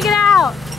to get out.